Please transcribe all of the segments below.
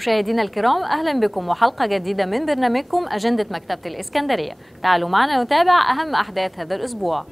مشاهدينا الكرام أهلا بكم وحلقة جديدة من برنامجكم أجندة مكتبة الإسكندرية. تعالوا معنا نتابع أهم أحداث هذا الأسبوع.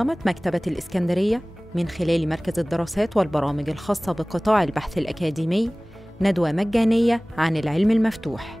نظمت مكتبة الإسكندرية من خلال مركز الدراسات والبرامج الخاصة بقطاع البحث الأكاديمي ندوة مجانية عن العلم المفتوح.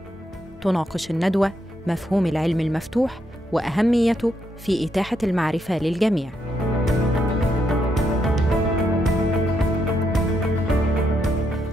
تناقش الندوة مفهوم العلم المفتوح وأهميته في إتاحة المعرفة للجميع.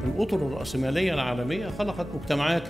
الأطر الرأسمالية العالمية خلقت مجتمعات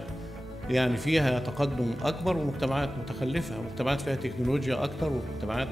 يعني فيها تقدم أكبر ومجتمعات متخلفة ومجتمعات فيها تكنولوجيا أكثر ومجتمعات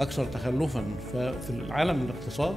أكثر تخلفا ففي العالم الاقتصاد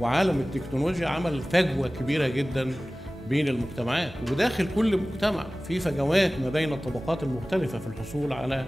وعالم التكنولوجيا عمل فجوة كبيرة جدا بين المجتمعات. وداخل كل مجتمع في فجوات ما بين الطبقات المختلفة في الحصول على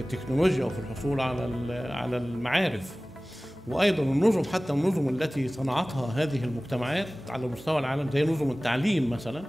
التكنولوجيا وفي الحصول على على المعارف. وأيضا النظم حتى النظم التي صنعتها هذه المجتمعات على مستوى العالم زي نظم التعليم مثلا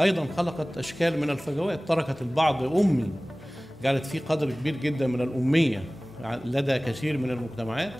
أيضا خلقت أشكال من الفجوات. تركت البعض أمي جعلت فيه قدر كبير جدا من الأمية لدى كثير من المجتمعات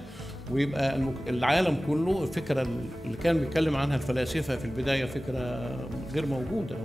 ويبقى العالم كله الفكرة اللي كان بيتكلم عنها الفلاسفة في البداية فكرة غير موجودة.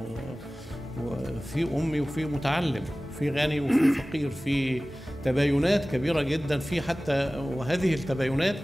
وفي أمي وفي متعلم في غني وفي فقير في تباينات كبيرة جدا في حتى وهذه التباينات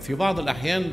في بعض الأحيان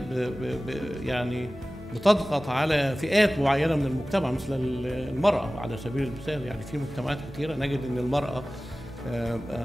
يعني بتضغط على فئات معينة من المجتمع مثل المرأة على سبيل المثال. يعني في مجتمعات كثيره نجد إن المرأة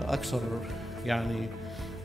أكثر يعني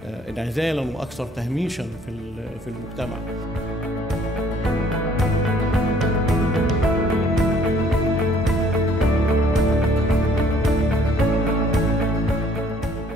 انعزالا وأكثر تهميشا في في المجتمع.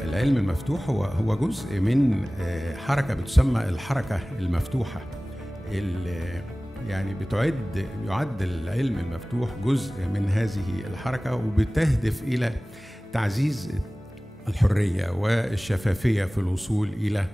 العلم المفتوح هو هو جزء من حركة بتسمى الحركة المفتوحة يعني بتعد يعد العلم المفتوح جزء من هذه الحركة وبتهدف إلى تعزيز الحرية والشفافية في الوصول إلى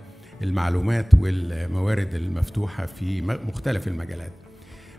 المعلومات والموارد المفتوحة في مختلف المجالات.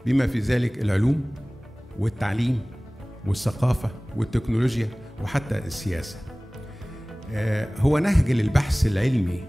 بما في ذلك العلوم والتعليم والثقافة والتكنولوجيا وحتى السياسة. هو نهج للبحث العلمي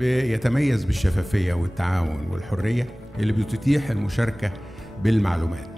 يتميز بالشفافية والتعاون والحرية اللي بتتيح المشاركة بالمعلومات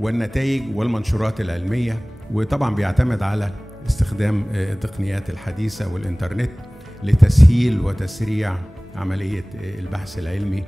والنتائج والمنشورات العلمية وطبعا بيعتمد على استخدام التقنيات الحديثة والإنترنت لتسهيل وتسريع عملية البحث العلمي.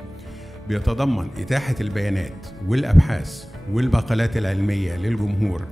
بيتضمن إتاحة البيانات والأبحاث والمقالات العلمية للجمهور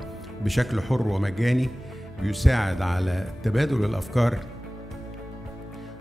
بشكل حر ومجاني بيساعد على تبادل الأفكار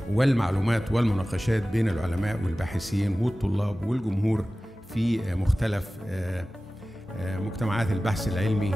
والمعلومات والمناقشات بين العلماء والباحثين والطلاب والجمهور في مختلف مجتمعات البحث العلمي.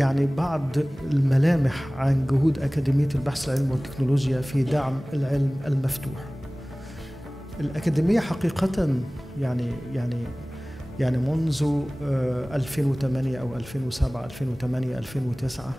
يعني بعض الملامح عن جهود أكاديمية البحث العلمي والتكنولوجيا في دعم العلم المفتوح. الأكاديمية حقيقة يعني يعني يعني منذ 2008 أو 2007 2008 2009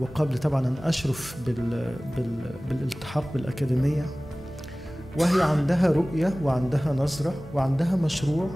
وقبل طبعا أن أشرف بال بال بالالتحاق بالأكاديمية وهي عندها رؤية وعندها نظرة وعندها مشروع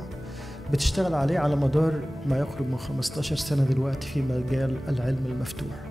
بتشتغل عليه على مدار ما يقرب من 15 سنة دلوقتي في مجال العلم المفتوح.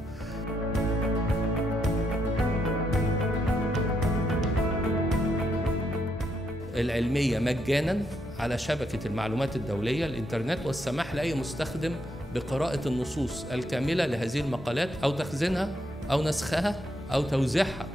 العلمية مجانا على شبكة المعلومات الدولية الإنترنت والسماح لأي مستخدم بقراءة النصوص الكاملة لهذه المقالات أو تخزينها أو نسخها أو توزيعها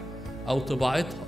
أو طباعتها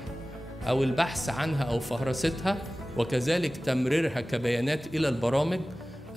أو البحث عنها أو فهرستها وكذلك تمريرها كبيانات إلى البرامج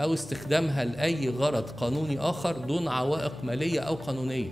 أو استخدامها لأي غرض قانوني آخر دون عوائق مالية أو قانونية.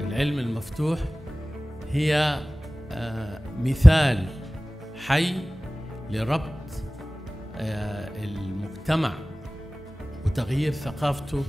العلم المفتوح هي مثال حي لربط المجتمع وتغيير ثقافته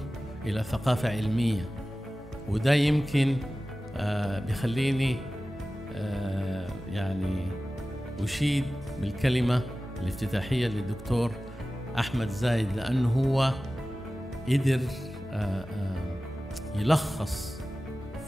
إلى ثقافة علمية. وده يمكن آه، بيخليني آه، يعني أشيد بالكلمة الافتتاحية للدكتور أحمد زايد لأنه هو قدر آه، يلخص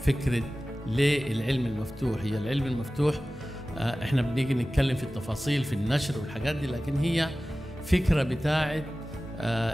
فكرة ليه العلم المفتوح. هي العلم المفتوح إحنا بنيجي نتكلم في التفاصيل في النشر والحاجات دي لكن هي فكرة بتاعت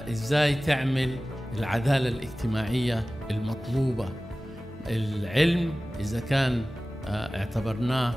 إزاي تعمل العدالة الاجتماعية المطلوبة. العلم إذا كان آه، اعتبرناه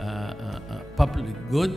آه، آه، public good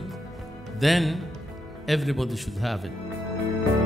then everybody should have it.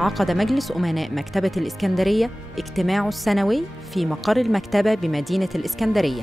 عقد مجلس أمناء مكتبة الإسكندرية اجتماعه السنوي في مقر المكتبة بمدينة الإسكندرية.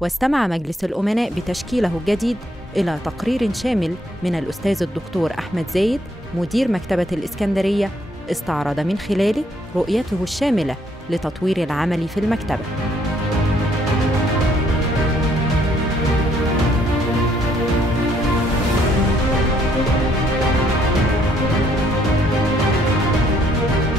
واستمع مجلس الأمناء بتشكيله الجديد إلى تقرير شامل من الأستاذ الدكتور أحمد زايد مدير مكتبة الإسكندرية استعرض من خلاله رؤيته الشاملة لتطوير العمل في المكتبة.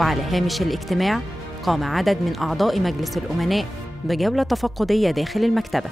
وعلى هامش الاجتماع قام عدد من أعضاء مجلس الأمناء بجولة تفقدية داخل المكتبة.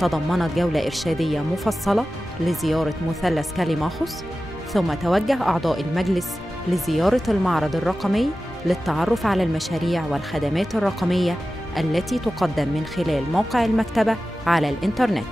تضمنت جولة إرشادية مفصلة لزيارة مثلث كاليماخوس ثم توجه أعضاء المجلس لزيارة المعرض الرقمي للتعرف على المشاريع والخدمات الرقمية التي تقدم من خلال موقع المكتبة على الإنترنت.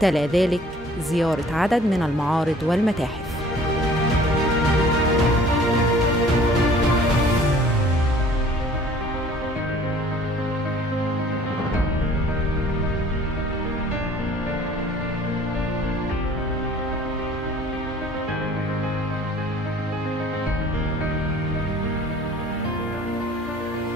تلا ذلك زيارة عدد من المعارض والمتاحف.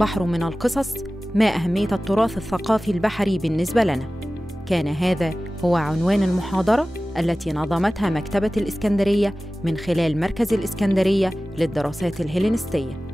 بحر من القصص ما أهمية التراث الثقافي البحري بالنسبة لنا كان هذا هو عنوان المحاضرة التي نظمتها مكتبة الإسكندرية من خلال مركز الإسكندرية للدراسات الهيلينستية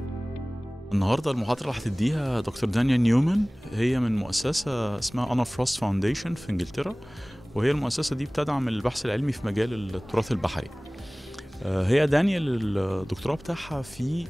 النهارده المحاضرة اللي هتديها دكتور دانيال نيومان هي من مؤسسة اسمها Honor Frost Foundation في إنجلترا وهي المؤسسة دي بتدعم البحث العلمي في مجال التراث البحري. آه، هي دانيال الدكتوراه بتاعها في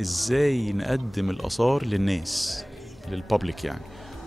إزاي نقدم الآثار للناس لل public يعني.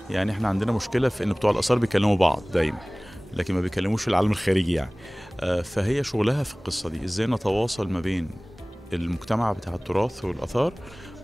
يعني إحنا عندنا مشكلة في إن بتوع الآثار بيكلموا بعض دايما لكن ما بيكلموش العالم الخارجي يعني. آه، فهي شغلها في القصة دي إزاي نتواصل ما بين المجتمع بتاع التراث والآثار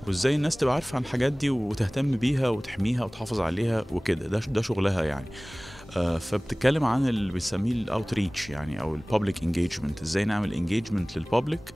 وازاي الناس تبقى عارفة عن الحاجات دي وتهتم بيها وتحميها وتحافظ عليها وكده ده ده شغلها يعني آه، فبتتكلم عن اللي بنسميه ال outreach يعني أو ال public engagement إزاي نعمل engagement لل public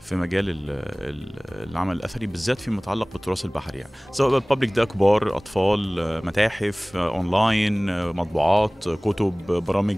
في مجال ال- ال- العمل الأثري بالذات فيما يتعلق بالتراث البحري يعني سواء بقى ده كبار أطفال متاحف اونلاين مطبوعات كتب برامج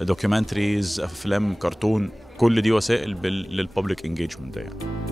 documentaries أفلام كرتون كل دي وسائل لل public engagement ده يعني.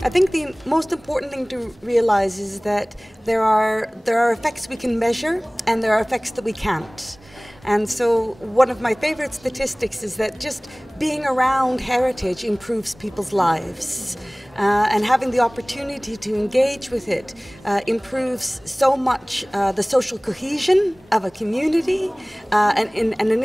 I think the most important thing to realize is that there are there are effects we can measure and there are effects that we can't. And so one of my favorite statistics is that just being around heritage improves people's lives. Uh, and having the opportunity to engage with it uh, improves so much uh, the social cohesion of a community uh, and, and, and an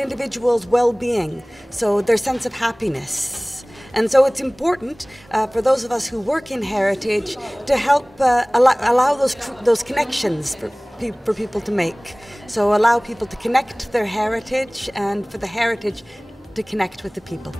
individual's well being, so their sense of happiness. And so it's important uh, for those of us who work in heritage to help uh, allow, allow those, those connections for, for people to make. So allow people to connect their heritage and for the heritage to connect with the people.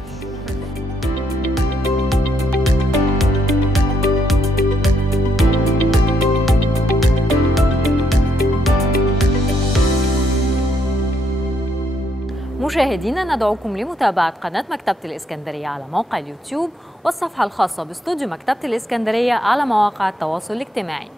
مشاهدينا ندعوكم لمتابعة قناة مكتبة الإسكندرية على موقع اليوتيوب والصفحة الخاصة بأستوديو مكتبة الإسكندرية على مواقع التواصل الاجتماعي.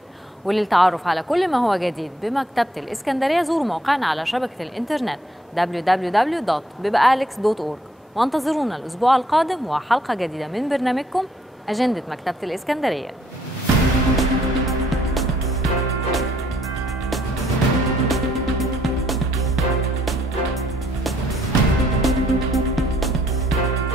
وللتعرف على كل ما هو جديد بمكتبة الإسكندرية زوروا موقعنا على شبكة الإنترنت www.bibalex.org وانتظرونا الأسبوع القادم وحلقة جديدة من برنامجكم أجندة مكتبة الإسكندرية.